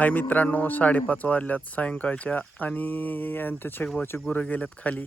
हाय मित्रांनो साडेपाच वाजल्यात सायंकाळच्या आणि यांच्या शेगभाऊची गुरं गेल्यात खाली.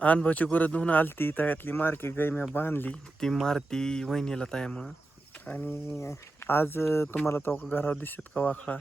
अनुभवची गुरं धुवून आलती त्यातली मार्की गाई मी बांधली. ती मारती वहिनीला तयामुळं आणि आज तुम्हाला तो घरावर दिसत का वाखळा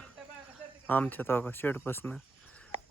आमच्या तो का शेडपासनं.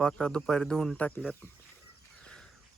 वाखळा दुपारी धुवून टाकल्यात.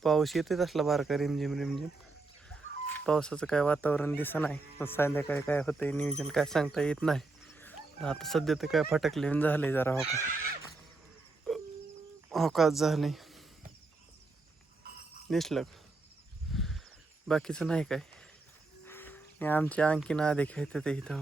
पाऊस येतोच असला बारका रिमझिम रिमझिम. पावसाचं काय वातावरण दिसत नाही. मग संध्याकाळी काय होतंय नियोजन काय सांगता येत नाही. आता सध्या तर काय फटकले झाले जरा होका होकाच झाले दिसलं का? बाकीचं नाही काय. आणि आमचे आणखीन आधी खेळते ते इथं.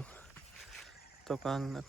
तो का अंगणात.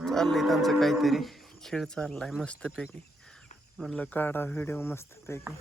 चाललंय त्यांचं काहीतरी. खेळ चाललाय मस्तपैकी. म्हणलं काढा व्हिडिओ मस्तपैकी.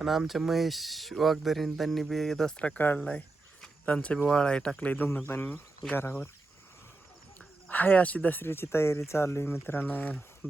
आणि आमच्या महेश वागदरीने त्यांनी बी दसरा काढलाय. त्यांचं बी वाळाय टाकलंय धुणं त्यांनी घरावर. हाय अशी दसऱ्याची तयारी चालू आहे मित्रांनो.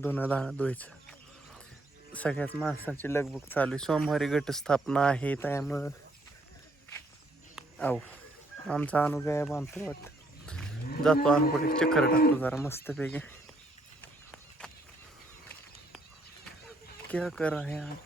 धुणं दहा दोयचं सगळ्याच माणसांची लगबग चालू आहे. सोमवारी घटस्थापना आहे त्यामुळं. आहो आमचा अनुगाय बांधतो वाटतं. जातो अनुकडे चक्कर टाकतो जरा मस्तपैकी. क्या कर आहे आप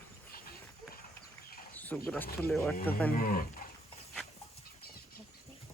सुग्रस तुले वाटतं त्यांनी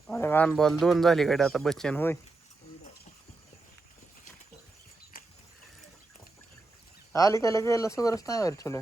अरे बॉल दोन झाली गाडी आता बच्चन होय. आली काय गेलं सुगरच नाही वर ठेवलं.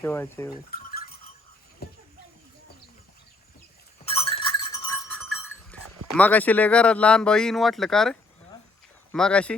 ठेवायचे मगाशी लय घरात लहान भाऊ येईन वाटलं का रे? मगाशी.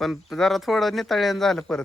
पण जरा थोडं निताळ्यानं झालं परत.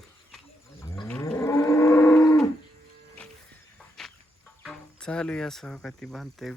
चालू आहे असं का ती बांधते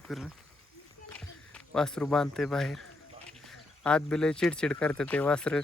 वासरू बांधते बाहेर. आत बी चिडचिड करते ते वासर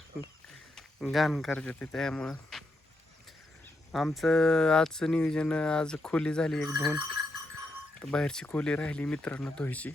घाण करते ते त्यामुळं. आमचं आजचं नियोजन आज खोली झाली एक दोन. तर बाहेरची खोली राहिली मित्रांनो धुवायची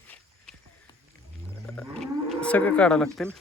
सगळं काढावं लागते ना.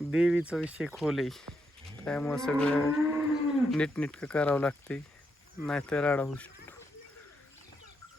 देवीचा विषय खोल आहे. त्यामुळं सगळं नीटनेटकं करावं लागते नाहीतर राडा होऊ शकतो.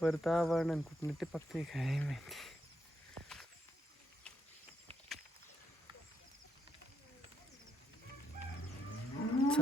परत आवडणं कुठनं टिपकते काय माहिती.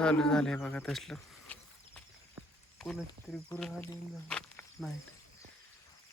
चालू झालंय बघा तसलं. कोणाची तरी गुरं आली नाही.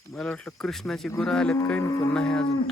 मला वाटलं कृष्णाची गुरं आल्यात काही नाही पण नाही अजून.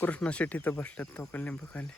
कृष्णा शेट्टी तर बसल्यात तो लिंब खाली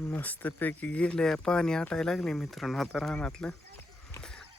मस्तपैकी गेले पाणी आटायला लागले मित्रांनो आता रानातलं.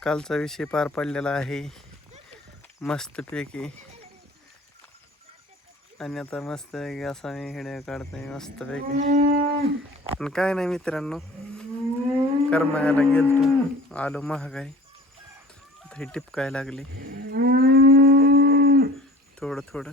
कालचा विषय पार पडलेला आहे. मस्तपैकी. आणि आता मस्त असा मी हिडिओ काढतोय मस्तपैकी. आणि काय नाही मित्रांनो करमायाला गेलतो आलो महागाई. आता ही टिपकाय लागली. थोडं थोडं.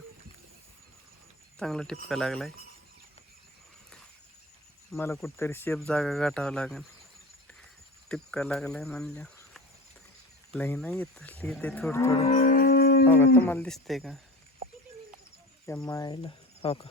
चांगला टिपका लागलाय. मला कुठतरी शेप जागा गाठावं लागेल. टिपका लागलाय म्हणल्या. लई नाही येत येते थोडं थोडं. बघा तुम्हाला दिसतंय का? या मायला. हो का?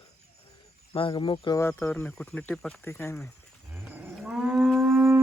माग मोकळं वातावरण आहे कुठनं टिपकते काय माहिती.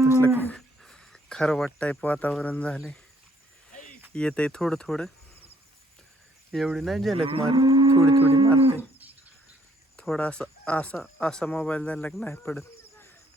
तसलं का टाईप वातावरण झाले येत आहे थोडं थोडं. एवढी नाही झलक मार थोडी थोडी मारते थोडा असा असा असा मोबाईल झाला की नाही पडत.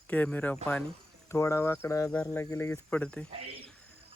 कॅमेरा पाणी थोडा वाकडा धरला की लगेच पडते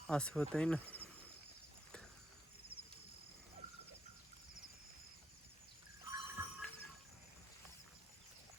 असं होतंय ना.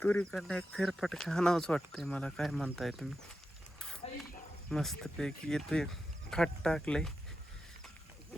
तुरीकडनं एक फेरफटका हाणावंच वाटतंय मला. काय म्हणताय तुम्ही? मस्तपैकी एक खाट टाकलंय.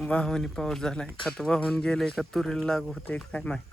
वाहून पाऊस झालाय. खत वाहून गेलंय का तुरीला लागू होते काय माहिती.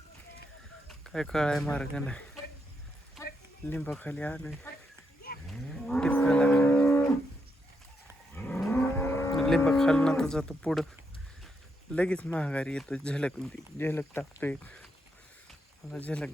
काय कळाय मार्ग नाही. लिंबाखाली आलोय. टिपका लागलाय. लिंबा खालना तर जातो पुढं. लगेच महागारी येतो झलक झलक टाकतोय. मला झलक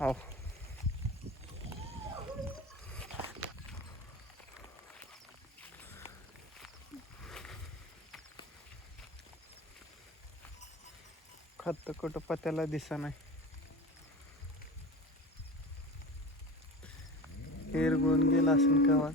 धावतोय हो. खत कुठं पत्याला दिसा नाही. गोन गेला असेल का आवाज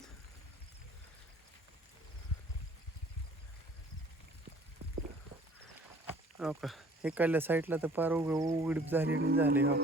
हो का? इकडल्या साईडला तर पार उघड उघडीप झाली आणि झाली हो.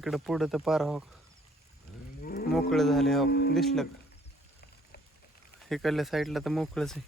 इकडं पुढं तर पार हो. मोकळं झाले हो. दिसलं का? इकडल्या साईडला तर मोकळंच आहे.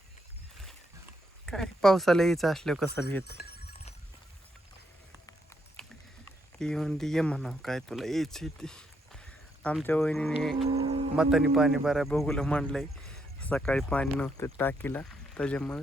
काय पावसाला यायचं असल्यावर कसं घेत येऊन ती ये म्हणावं काय तुला यायची ते. आमच्या वहिनीने मताने पाणी बरा बघूला म्हणलंय. सकाळी पाणी नव्हतं टाकीला त्याच्यामुळं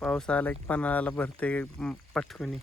पाऊस आला की पन्हाळाला भरते पटकुनी.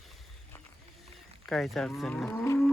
काहीच अडचण नाही.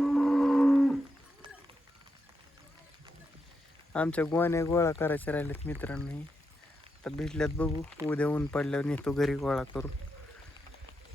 आमच्या गोण्या गोळा करायच्या राहिल्यात मित्रांनी आता भेटल्यात बघू. उद्या ऊन पडल्यावर नेतो घरी गोळा करू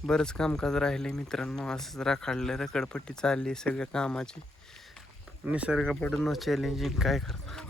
बरंच कामकाज राहिले मित्रांनो. असंच राखाडलं रकडपट्टी चालली सगळ्या कामाची. निसर्गापडून चॅलेंजिंग काय करता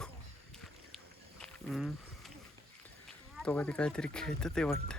तो कधी काहीतरी खेळतं ते वाटतं.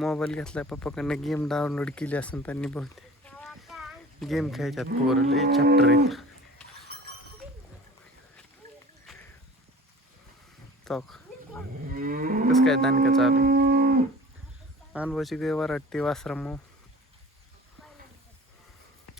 मोबाईल घेतलाय पप्पाकडनं गेम डाउनलोड केली असेल त्यांनी बहुते गेम खेळतात पोरं. चॅप्टर आहेत. तो कसं काय दानका चालू अनुभवाची गय वराटी वासराम.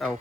आव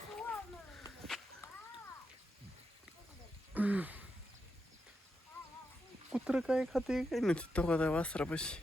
कुत्र काय खाते काय नाही तो का वासरापाशी.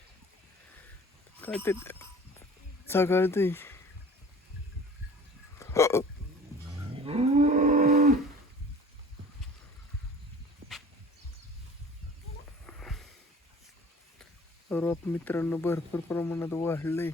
काय ते सगळं ते रोप मित्रांनो भरपूर प्रमाणात वाढलंय.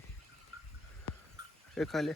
एखाद्या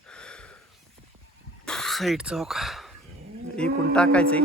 साईड चौक हो इकडून टाकायचंय.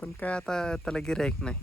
पण काय आता त्याला गिरायक नाही.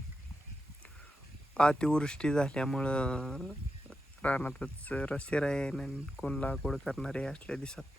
अतिवृष्टी झाल्यामुळं रानातच रस्तेरा येईन आणि कोण लागवड करणार आहे असल्या दिसत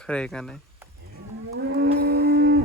खरं आहे का नाही?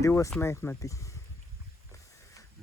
दिवस नाहीत ना ती.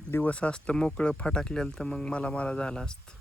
दिवस असतं मोकळं फटाकलेलं तर मग मला मला झालं असतं.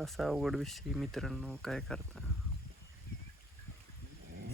असा अवघड विषय मित्रांनो काय करता?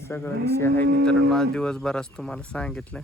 सगळा विषय आहे मित्रांनो. आज दिवसभराच तुम्हाला सांगितलं.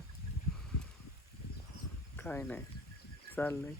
काय नाही. चाललंय.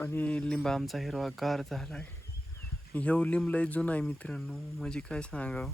आणि लिंबा आमचा हिरवा गार झालाय. ह्यो लिंब लय जुना आहे मित्रांनो. म्हणजे काय सांगावं?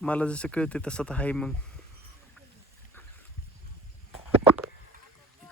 मला जसं कळते तसं तर आहे मग.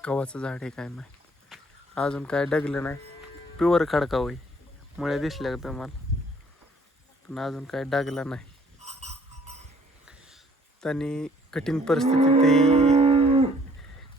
कवाचं झाड आहे काय माहिती. अजून काय डगलं नाही. प्युअर खडका होई मुळे दिसल्या का तुम्हाला? पण अजून काय डागला नाही. त्यांनी कठीण परिस्थिती ते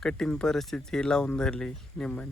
कठीण परिस्थिती लावून धरली निम्माने.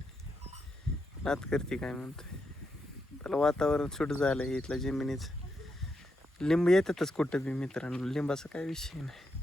नात करते काय म्हणतोय? त्याला वातावरण सुट झालं इथल्या जमिनीचं. लिंब येतातच कुठं बी मित्रांनो. लिंबाचा काय विषय नाही.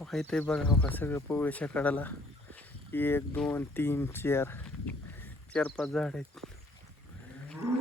हो इथे बघा हो का सगळं पोळीच्या कडाला एक दोन तीन चार. चार पाच झाड आहेत.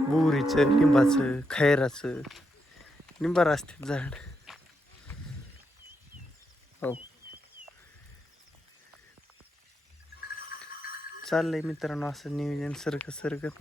बोरीचं लिंबाचं खैराचं लिंबार असते झाड. हो. चाललंय मित्रांनो असं नियोजन सरकत सरकत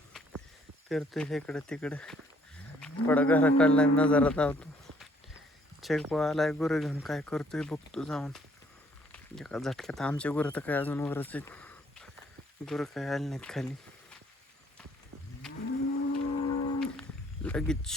फिरतोय इकडं तिकडं. थोडा घरा काढला नजारा धावतो चेक आलाय गुरं घेऊन काय करतोय बघतो जाऊन. एका झटक्यात आमचे गुरं तर काय अजून वरच आहेत. गुरं काय आले नाहीत खाली. लगेच.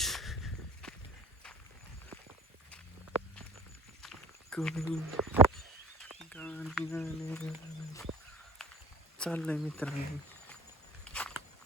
चाललंय मित्रांनो.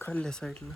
खाल्ल्या साईडला.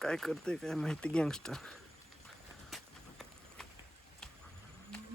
काय करतोय काय माहिती गँगस्टर.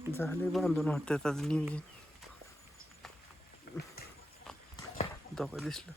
झाले बांधून वाटतात आज नियोजन. धोका दिसला.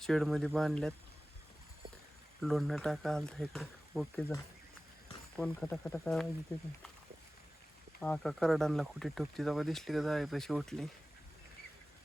शेडमध्ये बांधल्यात. लोणनं टाका आलता इकडे. ओके जा कोण खटा खटा काय पाहिजे ते आका करडांना कुठे टोपती तेव्हा दिसली का जाय पैसे उठली?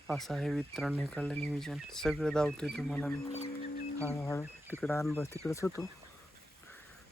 असं आहे मित्रांनो हे काढलं नियोजन. सगळं धावतोय तुम्हाला मी. हळूहळू तिकडं अनुभव तिकडंच होतो.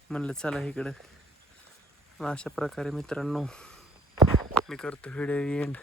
म्हणलं चला इकडं. मग अशा प्रकारे मित्रांनो मी करतो व्हिडिओ एंड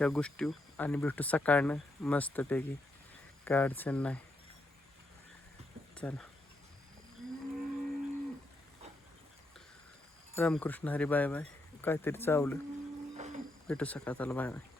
या गोष्टी. आणि भेटू सकाळनं. मस्तपैकी. काय अडचण नाही. चला. Ramakrishna Hari bye bye. काहीतरी चावलं. भेटू सकाळ. चला बाय बाय.